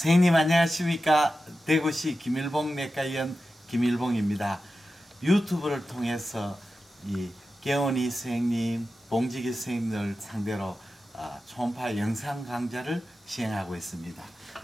선생님 안녕하십니까? 대구시 김일봉 내과의원 김일봉입니다. 유튜브를 통해서 이 개원이 선생님 봉지기 선생님을 상대로 어, 초음파 영상 강좌를 시행하고 있습니다.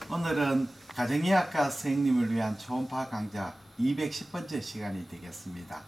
오늘은 가정의학과 선생님을 위한 초음파 강좌 210번째 시간이 되겠습니다.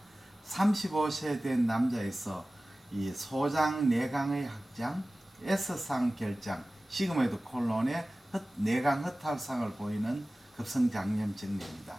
35세 된 남자에서 이 소장 내강의 확장 S상 결장 시그모이드 콜론의 헛- 내강 허탈상을 보이는 급성장염 증례입니다.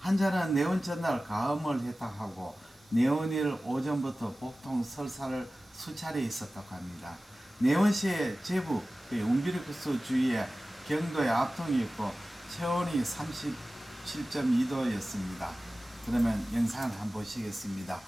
환자는 내원 전날 가음을 해탁하고 내원일 오전부터 복통 설사를 수차례 있었다고 합니다. 내원 시에 제부 그 웅비리쿠스 주위에 경도에 압통이 있고 체온이 37.2도였습니다. 그러면 영상을 한번 보시겠습니다.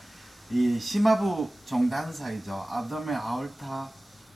이 심와부 종단상이죠. abdomen aorta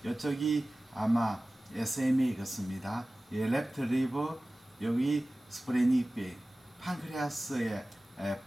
이쪽이 아마 SMA 같습니다. 예, left liver 여기 splenic vein pancreas의 에,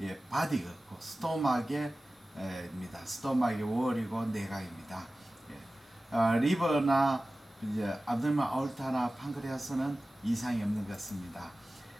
예, body 같고 stomach의 에, 입니다. stomach의 wall이고 내강입니다. 예. 어, liver나 이제 abdomen aorta나 pancreas는 이상이 없는 것 같습니다.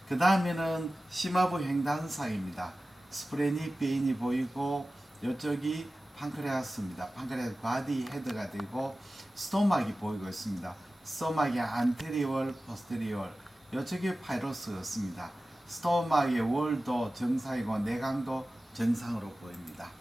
그 다음에는 심와부 횡단상입니다. splenic vein이 보이고 이쪽이 pancreas입니다. pancreas body head가 되고 stomach이 보이고 있습니다. stomach의 anterior wall, posterior wall 이쪽이 pylorus였습니다. stomach의 wall도 정상이고 내강도 정상으로 보입니다.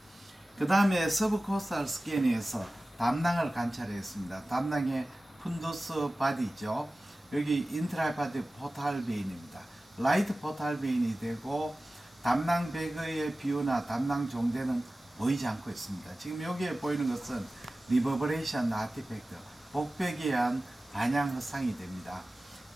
그 다음에 subcostal 스캔에서 담낭을 관찰했습니다. 담낭의 fundus body죠. 여기 intrahepatic portal vein입니다. right portal vein이 되고 담낭 벽의 비후나 담낭 종대는 보이지 않고 있습니다. 지금 여기에 보이는 것은 reverberation artifact, 복벽에 의한 반향 허상이 됩니다.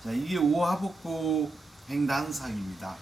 자, 이게 우하복부 횡단상입니다.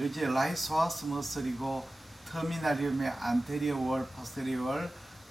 이제 라이소아스 머슬이고 터미나리움의 안테리어 월, 포스테리어 월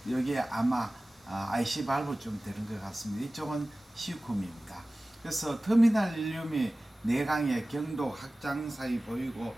여기에 아마 아, IC valve 좀 되는 것 같습니다. 이쪽은 cecum입니다. 그래서 terminal ileum이 내강의 경도 확장상이 보이고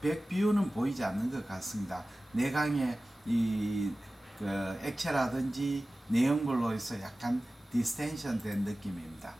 벽비후는 보이지 않는 것 같습니다. 내강의 이 그 액체라든지 내용물로 해서 약간 distension 된 느낌입니다.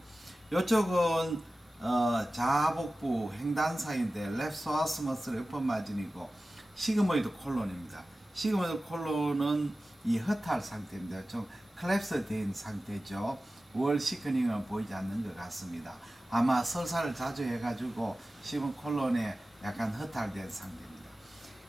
이쪽은 어, 자복부 횡단사인데 랩소아스머스의 읍번마진이고 시그모이드 콜론입니다. 시그모이드 콜론은 이 허탈 상태입니다. 좀 collapse 된 상태죠. wall thickening은 보이지 않는 것 같습니다. 아마 설사를 자주 해가지고 sigmoid colon에 약간 허탈된 상태입니다.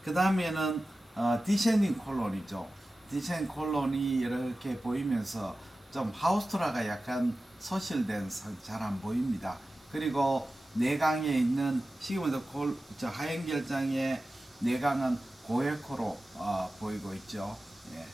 그 다음에는 어, descending colon이죠. descending colon이 이렇게 보이면서 좀 haustra가 약간 소실된 잘 안 보입니다. 그리고 내강에 있는 저 하행결장의 내강은 고에코로 어, 보이고 있죠. 예, 예.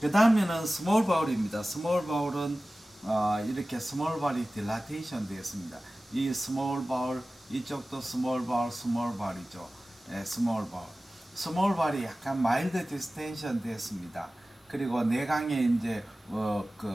그 다음에는 small bowel입니다. small bowel은 어, 이렇게 small bowel이 dilatation 되었습니다. 이 small bowel 이쪽도 small bowel small bowel이죠. 예, small bowel. small bowel이 약간 mild distension 됐습니다. 그리고 내강에 이제 어 그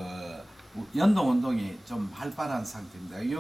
연동 운동이 좀 활발한 상태입니다. 이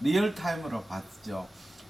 real time으로 봤죠.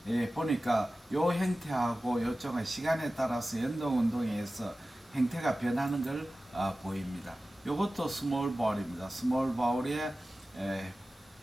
예, 보니까 요 형태하고 요쪽은 시간에 따라서 연동 운동에서 형태가 변하는 걸 아, 보입니다. 요것도 small bowel입니다. small bowel의 에,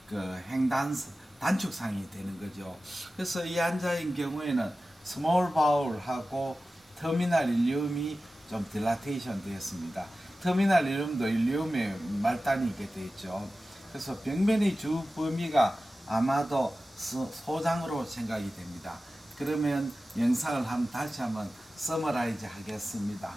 그 횡단 단축상이 되는 거죠. 그래서 이 환자인 경우에는 small bowel하고 terminal ileum이 좀 dilatation 되었습니다. terminal ileum도 ileum의 말단이 있게 되어 있죠. 그래서 병변의 주 범위가 아마도 소- 소장으로 생각이 됩니다. 그러면 영상을 한번 다시 한번 summarize 하겠습니다.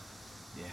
예.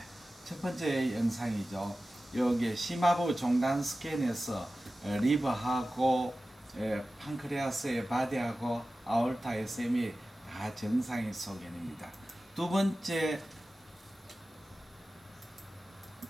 첫 번째 영상이죠. 여기 심와부 종단 스캔에서 어, liver하고 에, pancreas의 body하고 aorta의 SMA 다 정상의 소견입니다. 두 번째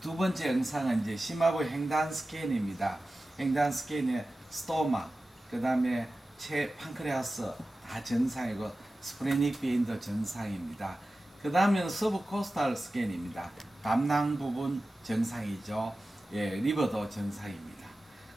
두 번째 영상은 이제 심와부 횡단 스캔입니다. 횡단 스캔의 stomach, 그 다음에 체 pancreas 다 정상이고 splenic vein도 정상입니다. 그 다음에는 subcostal 스캔입니다. 담낭 부분 정상이죠. 예, liver도 정상입니다.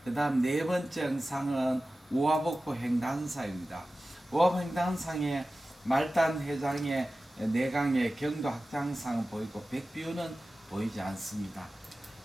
그 다음 네 번째 영상은 우하복부 횡단상입니다. 우하복부 횡단상의 말단 회장의 내강의 경도 확장상은 보이고 벽비후는 보이지 않습니다.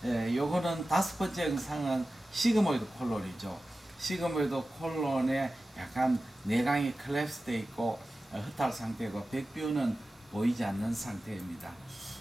예, 요거는 다섯 번째 영상은 sigmoid colon이죠. 지금에도 colon에 약간 내강이 collapse돼 있고 어, 허탈 상태고 벽비후는 보이지 않는 상태입니다.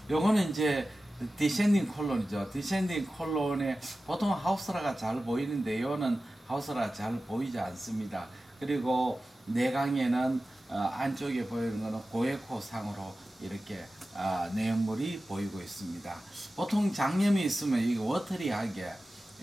요거는 이제 descending colon이죠. descending colon에 보통 haustra가 잘 보이는데 요는 haustra가 잘 보이지 않습니다. 그리고 내강에는 어, 안쪽에 보이는 거는 고에코 상으로 이렇게 아, 내용물이 보이고 있습니다. 보통 장염이 있으면 이게 watery하게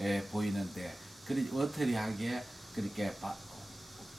예, 보이는데 그리 watery하게 그렇게 바-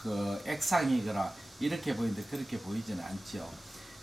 그 액상이거나 이렇게 보이는데 그렇게 보이지는 않죠.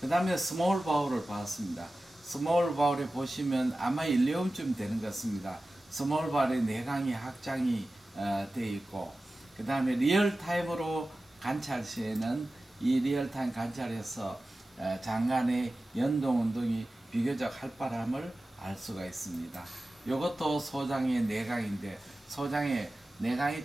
그 다음에 small bowel을 봤습니다. small bowel에 보시면 아마 ileum쯤 되는 것 같습니다. small bowel에 내강이 확장이 어, 되어 있고 그 다음에 real time으로 관찰 시에는 이 real time 관찰에서 어, 장관의 연동 운동이 비교적 활발함을 알 수가 있습니다. 이것도 소장의 내강인데 소장의 내강이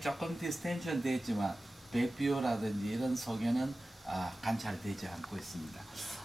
조금 distension 되지만 벽비후라든지 이런 소견은 아, 관찰되지 않고 있습니다.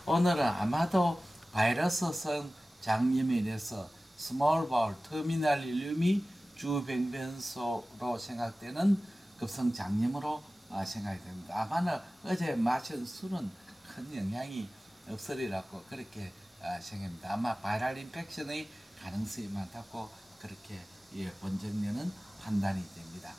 오늘은 아마도 바이러스성 장염에 인해서 small bowel terminal ileum이 주병변소로 생각되는 급성 장염으로 아, 생각이 됩니다. 아마는 어제 마신 술은 큰 영향이 없으리라고 그렇게 아, 생각합니다. 아마 viral infection의 가능성이 많다고 그렇게 예, 본 증례는 판단이 됩니다.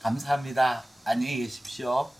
감사합니다. 안녕히 계십시오.